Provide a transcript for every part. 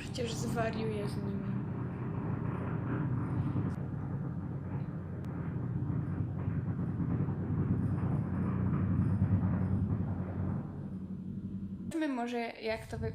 przecież zwariuję z nimi. Zobaczmy może jak to wy...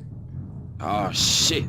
Oh shit.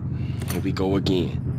Here we go again.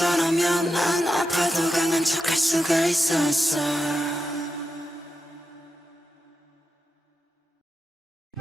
널 위해서라면 난 아파도 강한 척할 수가 있었어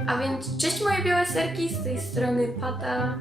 A więc cześć moje białe serki, z tej strony Pata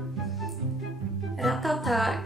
Ratata.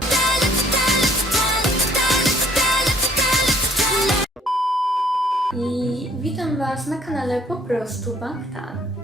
I witam Was na kanale po prostu Bangtan.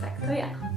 Tak, to ja.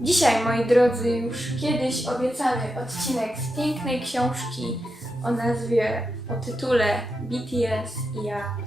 Dzisiaj, moi drodzy, już kiedyś obiecany odcinek z pięknej książki o nazwie, o tytule BTS i ja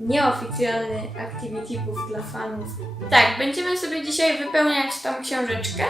nieoficjalny Activity Book dla fanów. Tak, będziemy sobie dzisiaj wypełniać tą książeczkę.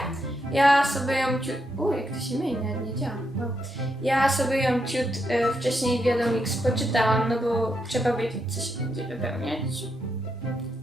Ja sobie ją ciut... U, jak to się myje, nawet nie działa. No. Ja sobie ją ciut e, wcześniej wiadomix poczytałam, no bo trzeba wiedzieć, co się będzie wypełniać.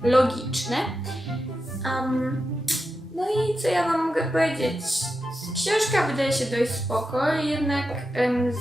Logiczne. Um, no i co ja wam mogę powiedzieć? Książka wydaje się dość spoko, jednak em,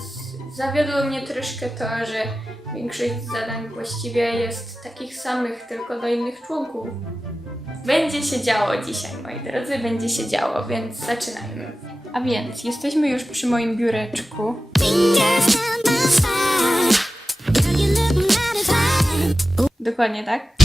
zawiodło mnie troszkę to, że większość zadań właściwie jest takich samych, tylko do innych członków. Będzie się działo dzisiaj, moi drodzy, będzie się działo, więc zaczynajmy. A więc, jesteśmy już przy moim biureczku. Dokładnie tak.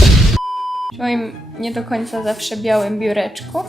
Przy moim nie do końca zawsze białym biureczku.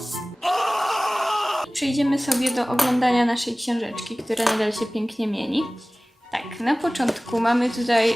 Przejdziemy sobie do oglądania naszej książeczki, która nadal się pięknie mieni. Tak, na początku mamy tutaj e,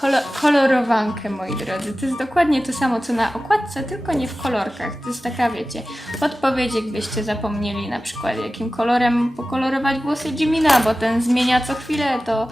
kolo kolorowankę, moi drodzy. To jest dokładnie to samo, co na okładce, tylko nie w kolorkach. To jest taka, wiecie, podpowiedź, jakbyście zapomnieli na przykład, jakim kolorem pokolorować włosy Jimina, bo ten zmienia co chwilę, to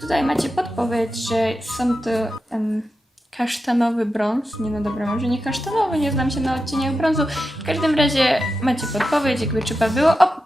tutaj macie podpowiedź, że są to em, kasztanowy brąz. Nie no dobra, może nie kasztanowy, nie znam się na odcieniach brązu. W każdym razie macie podpowiedź, jakby trzeba było. O,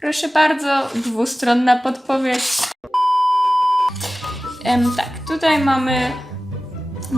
proszę bardzo, dwustronna podpowiedź. Tak, tutaj mamy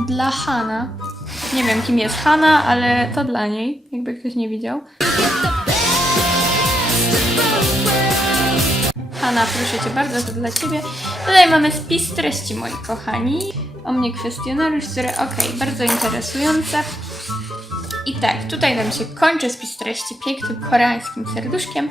dla Hana. Nie wiem, kim jest Hanna, ale to dla niej, jakby ktoś nie widział. Hanna, proszę Cię bardzo, to dla Ciebie. Tutaj mamy spis treści, moi kochani. O mnie kwestionariusz, który, okej, bardzo interesujące. I tak, tutaj nam się kończy spis treści pięknym koreańskim serduszkiem,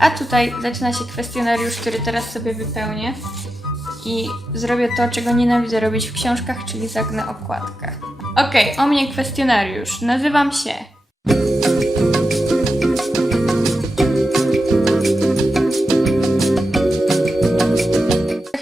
a tutaj zaczyna się kwestionariusz, który teraz sobie wypełnię i zrobię to, czego nienawidzę robić w książkach, czyli zagnę okładkę. Okej, o mnie kwestionariusz. Nazywam się.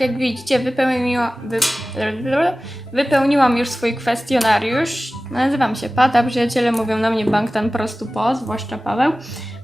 Jak widzicie, wypełniła, wy, wypełniłam już swój kwestionariusz. Nazywam się Pata, przyjaciele mówią na mnie Banktan prostu po, zwłaszcza Paweł.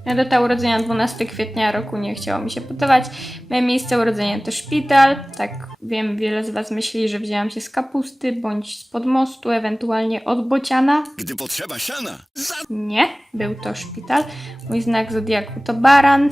Data urodzenia 12 kwietnia roku nie chciało mi się podawać. Moje miejsce urodzenia to szpital. Tak wiem, wiele z Was myśli, że wzięłam się z kapusty bądź z podmostu, ewentualnie od bociana. Gdy potrzeba siana, za... Nie, był to szpital. Mój znak zodiaku to baran.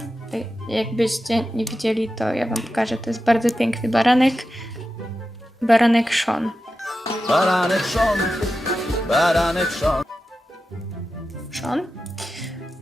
Jakbyście nie widzieli, to ja Wam pokażę. To jest bardzo piękny baranek. Baranek Sean. Baranek Sean, baranek Sean. Sean.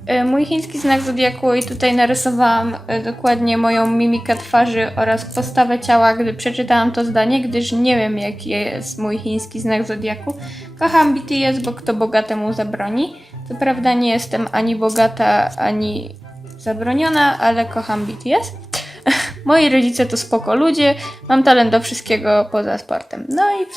E, Mój chiński znak zodiaku i tutaj narysowałam e, dokładnie moją mimikę twarzy oraz postawę ciała, gdy przeczytałam to zdanie, gdyż nie wiem jaki jest mój chiński znak zodiaku. Kocham BTS, bo kto bogatemu zabroni. Co prawda nie jestem ani bogata, ani zabroniona, ale kocham BTS. Moi rodzice to spoko ludzie, mam talent do wszystkiego poza sportem. No i w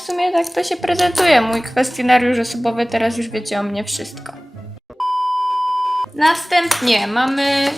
sumie tak to się prezentuje. Mój kwestionariusz osobowy, teraz już wiecie o mnie wszystko. Następnie mamy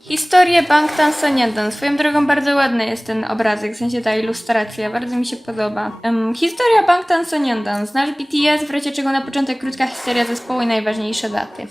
historię Bangtan Sonyeondan. Swoją drogą bardzo ładny jest ten obrazek, w sensie ta ilustracja, bardzo mi się podoba. Um, historia Bangtan Sonyeondan. Znasz BTS, w razie czego na początek krótka historia zespołu i najważniejsze daty.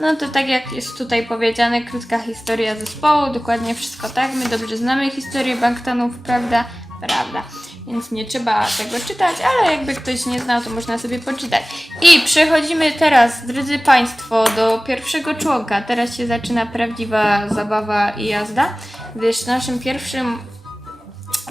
No to tak jak jest tutaj powiedziane, krótka historia zespołu, dokładnie wszystko tak. My dobrze znamy historię Bangtanów, prawda? Prawda. Więc nie trzeba tego czytać, ale jakby ktoś nie znał, to można sobie poczytać. I przechodzimy teraz, drodzy Państwo, do pierwszego członka. Teraz się zaczyna prawdziwa zabawa i jazda, gdyż naszym pierwszym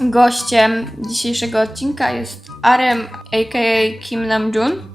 gościem dzisiejszego odcinka jest Arem, a.k.a. Kim Nam-jun.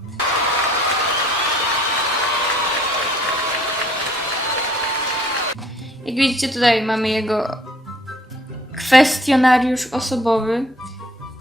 Jak widzicie, tutaj mamy jego kwestionariusz osobowy.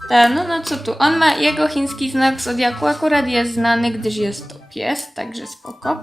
Ta, no, no co tu? On ma jego chiński znak zodiaku, akurat jest znany, gdyż jest to pies, także spoko.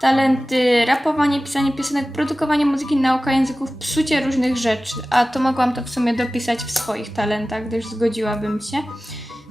Talenty, rapowanie, pisanie piosenek, produkowanie muzyki, nauka języków, psucie różnych rzeczy. A to mogłam to w sumie dopisać w swoich talentach, gdyż zgodziłabym się.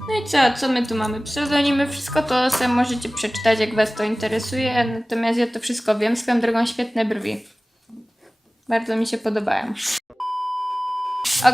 No i co, co my tu mamy? Pseudonimy, wszystko to sobie możecie przeczytać, jak was to interesuje, natomiast ja to wszystko wiem, swoją drogą świetne brwi. Bardzo mi się podobają.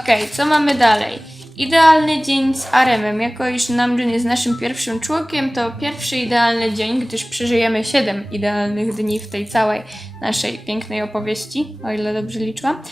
Okej, co mamy dalej? Idealny dzień z Aremem. Jako iż Namjoon jest naszym pierwszym członkiem, to pierwszy idealny dzień, gdyż przeżyjemy 7 idealnych dni w tej całej naszej pięknej opowieści, o ile dobrze liczyłam.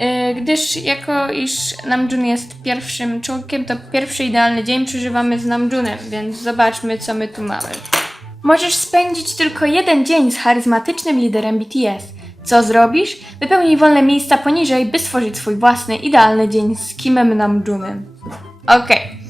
Yy, Gdyż jako iż Namjoon jest pierwszym członkiem, to pierwszy idealny dzień przeżywamy z Namjoonem, więc zobaczmy co my tu mamy. Możesz spędzić tylko jeden dzień z charyzmatycznym liderem BTS. Co zrobisz? Wypełnij wolne miejsca poniżej, by stworzyć swój własny, idealny dzień z Kimem Namjoonem. Okej.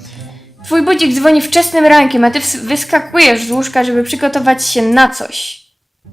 Twój budzik dzwoni wczesnym rankiem, a ty wyskakujesz z łóżka, żeby przygotować się na coś.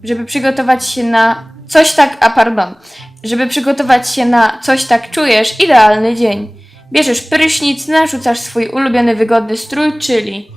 Żeby przygotować się na coś tak, a pardon, żeby przygotować się na coś tak czujesz, idealny dzień. Bierzesz prysznic, narzucasz swój ulubiony wygodny strój, czyli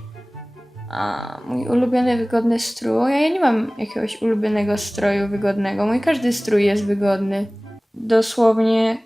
a, mój ulubiony wygodny strój. Ja nie mam jakiegoś ulubionego stroju wygodnego. Mój każdy strój jest wygodny. Dosłownie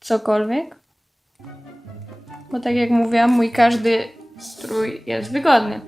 cokolwiek. Bo tak jak mówiłam, mój każdy strój jest wygodny.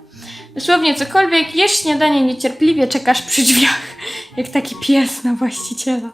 Dosłownie cokolwiek, jesz śniadanie niecierpliwie, czekasz przy drzwiach. Jak taki pies na właściciela.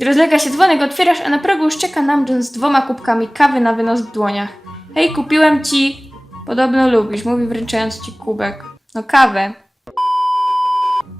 Rozlega się dzwonek, otwierasz, a na progu już czeka Namjoon z dwoma kubkami kawy na wynos w dłoniach. Hej, kupiłem ci... Podobno lubisz, mówi wręczając ci kubek. No kawę.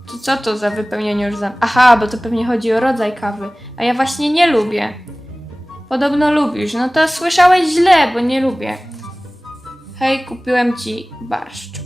To co to za wypełnienie już za... Aha, bo to pewnie chodzi o rodzaj kawy. A ja właśnie nie lubię. Podobno lubisz. No to słyszałeś źle, bo nie lubię. Hej, kupiłem ci barszcz.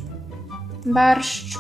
Barszcz.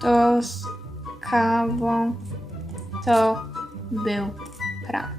To z kawą. To był prank.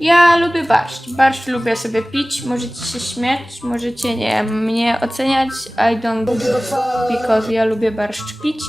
Ja lubię barszcz. Barszcz lubię sobie pić. Możecie się śmiać, możecie nie mnie oceniać. I don't because ja lubię barszcz pić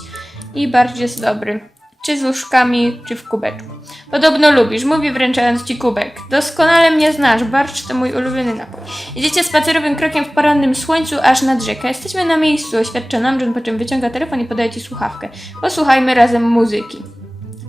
i barszcz jest dobry. Czy z łóżkami, czy w kubeczku. Podobno lubisz, mówi wręczając ci kubek. Doskonale mnie znasz, barszcz to mój ulubiony napój. Idziecie spacerowym krokiem w porannym słońcu aż nad rzekę. Jesteśmy na miejscu, oświadcza Namjoon, po czym wyciąga telefon i podaje ci słuchawkę. Posłuchajmy razem muzyki.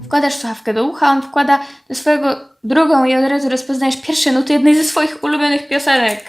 Wkładasz słuchawkę do ucha, on wkłada do swojego drugą i od razu rozpoznajesz pierwsze nuty jednej ze swoich ulubionych piosenek.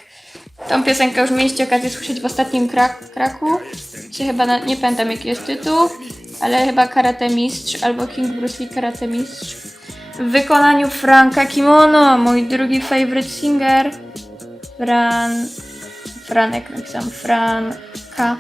Tą piosenkę już mieliście okazję słyszeć w ostatnim krak kraku. Się chyba na, nie pamiętam jaki jest tytuł, ale chyba Karate Mistrz albo King Bruce Lee Karate Mistrz. W wykonaniu Franka Kimono, mój drugi favorite singer. Fran... Franek napisałam. Franka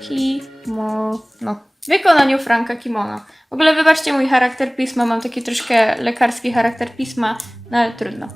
Kimono. W wykonaniu Franka Kimono. W ogóle wybaczcie mój charakter pisma, mam taki troszkę lekarski charakter pisma, no ale trudno.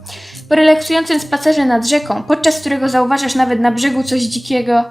Po relaksującym spacerze nad rzeką, podczas którego zauważasz nawet na brzegu coś dzikiego.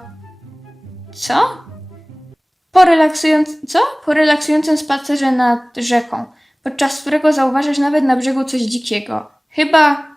Co? Po relaksującym. Co? Po relaksującym spacerze nad rzeką, podczas którego zauważasz nawet na brzegu coś dzikiego. Chyba.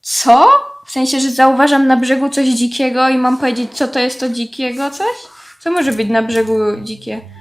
Co? W sensie, że zauważam na brzegu coś dzikiego i mam powiedzieć, co to jest to dzikiego coś? Co może być na brzegu dzikie?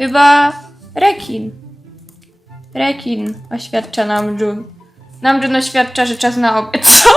Chyba rekin. Rekin, oświadcza Namjoon. Namjoon oświadcza, że czas na obiad. Co?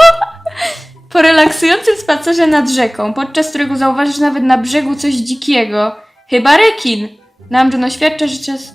Po relaksującym spacerze nad rzeką, podczas którego zauważysz nawet na brzegu coś dzikiego. Chyba rekin. Namjoon oświadcza, że czas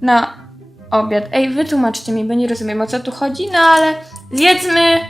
na obiad. Ej, wytłumaczcie mi, bo nie rozumiem o co tu chodzi, no ale zjedzmy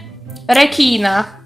rekina.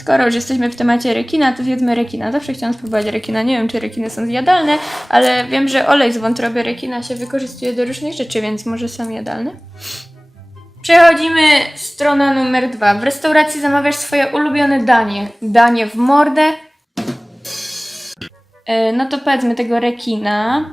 Skoro już jesteśmy w temacie rekina, to zjedzmy rekina. Zawsze chciałam spróbować rekina. Nie wiem, czy rekiny są zjadalne, ale wiem, że olej z wątroby rekina się wykorzystuje do różnych rzeczy, więc może są jadalne. Przechodzimy strona numer dwa. W restauracji zamawiasz swoje ulubione danie. Danie w mordę. E, No to powiedzmy tego rekina.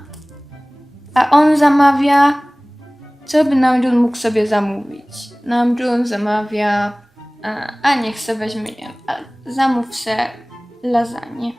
A on zamawia Co by Namjoon mógł sobie zamówić? Namjoon zamawia... A, niech se weźmie, nie zamów se lasagne.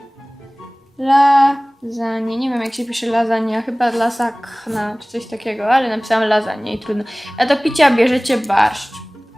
Lasagne, nie wiem jak się pisze lasagne, chyba lasagna czy coś takiego, ale napisałam lasagne i trudno. A do picia bierzecie barszcz.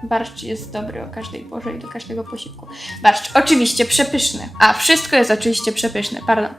Barszcz jest dobry o każdej porze i do każdego posiłku. Barszcz, oczywiście przepyszny. A, wszystko jest oczywiście przepyszne, pardon.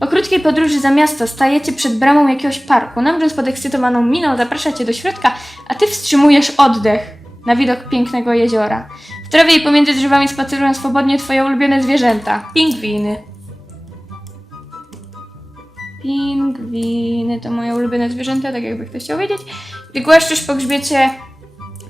Po krótkiej podróży za miasto stajecie przed bramą jakiegoś parku. Z podekscytowaną miną zaprasza cię do środka, a ty wstrzymujesz oddech na widok pięknego jeziora. Trawie i pomiędzy drzewami spacerują swobodnie twoje ulubione zwierzęta. Pingwiny. Pingwiny to moje ulubione zwierzęta, tak jakby ktoś chciał wiedzieć. Gdy głaszczysz po grzbiecie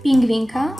pingwinka.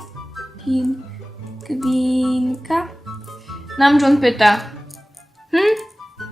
Pingwinka. Namjoon pyta. Hmm?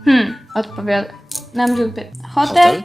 Hmm, odpowiada. Namjoon pyta. Hotel? Hotel?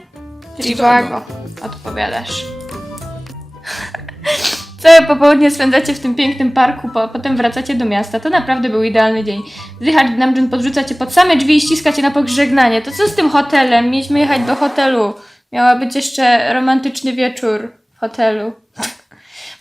Trivago. Odpowiadasz. Całe popołudnie spędzacie w tym pięknym parku, po, potem wracacie do miasta. To naprawdę był idealny dzień. Richard Namjoon podrzuca cię pod same drzwi i ściska cię na pożegnanie. To co z tym hotelem? Mieliśmy jechać do hotelu. Miała być jeszcze romantyczny wieczór w hotelu.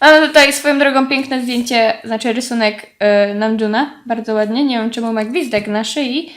Mamy tutaj swoją drogą piękne zdjęcie, znaczy rysunek y, Namjoona. Bardzo ładnie. Nie wiem czemu ma gwizdek na szyi.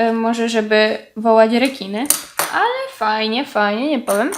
Y, może żeby wołać rekiny. Ale fajnie, fajnie, nie powiem.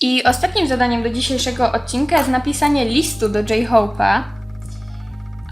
I ostatnim zadaniem do dzisiejszego odcinka jest napisanie listu do J-Hope'a.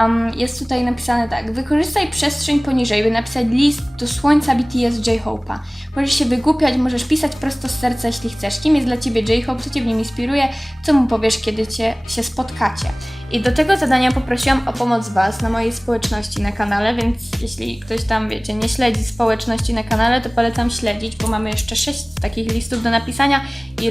Um, jest tutaj napisane tak. Wykorzystaj przestrzeń poniżej, by napisać list do słońca BTS J-Hope'a. Możesz się wygłupiać, możesz pisać prosto z serca, jeśli chcesz. Kim jest dla ciebie J-Hope, co cię w nim inspiruje, co mu powiesz, kiedy cię się spotkacie. I do tego zadania poprosiłam o pomoc Was na mojej społeczności na kanale, więc jeśli ktoś tam, wiecie, nie śledzi społeczności na kanale, to polecam śledzić, bo mamy jeszcze 6 takich listów do napisania i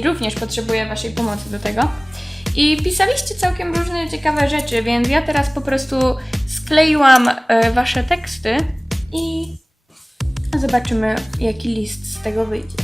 również potrzebuję Waszej pomocy do tego. I pisaliście całkiem różne ciekawe rzeczy, więc ja teraz po prostu skleiłam e, Wasze teksty i zobaczymy, jaki list z tego wyjdzie.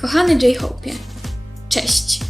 Kochany J-Hope'ie, cześć.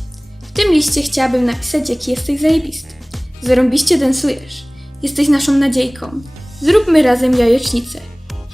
W tym liście chciałabym napisać, jaki jesteś zajebisty. Zarąbiście densujesz. Jesteś naszą nadziejką. Zróbmy razem jajecznicę.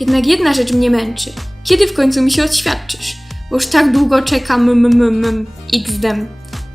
Jednak jedna rzecz mnie męczy. Kiedy w końcu mi się odświadczysz? Bo już tak długo czekam, mm, mm, mm, xdem.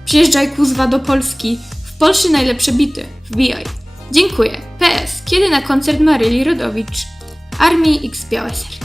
Przyjeżdżaj kuzwa do Polski. W Polsce najlepsze bity. Wbijaj. Dziękuję. PS. Kiedy na koncert Maryli Rodowicz? Armii X Białe Serki.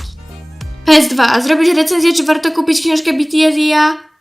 PS2. A zrobić recenzję, czy warto kupić książkę BTS i ja?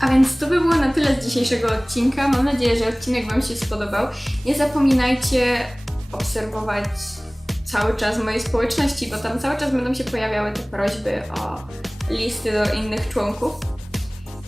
A więc to by było na tyle z dzisiejszego odcinka. Mam nadzieję, że odcinek Wam się spodobał. Nie zapominajcie obserwować cały czas mojej społeczności, bo tam cały czas będą się pojawiały te prośby o listy do innych członków.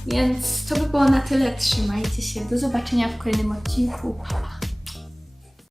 Więc to by było na tyle. Trzymajcie się. Do zobaczenia w kolejnym odcinku. Pa, pa.